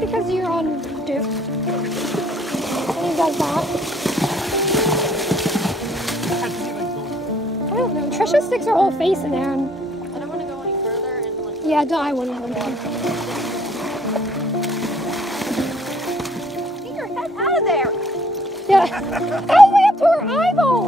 Because you're on dip. You got that. Trisha sticks her whole face in there. And... I don't want to go any further. And, like, yeah, I wouldn't. want to go any further. All the to her eyeballs.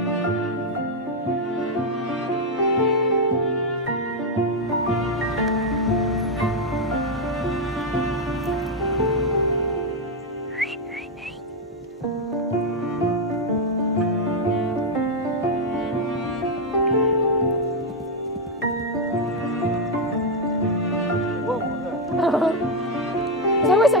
ใช่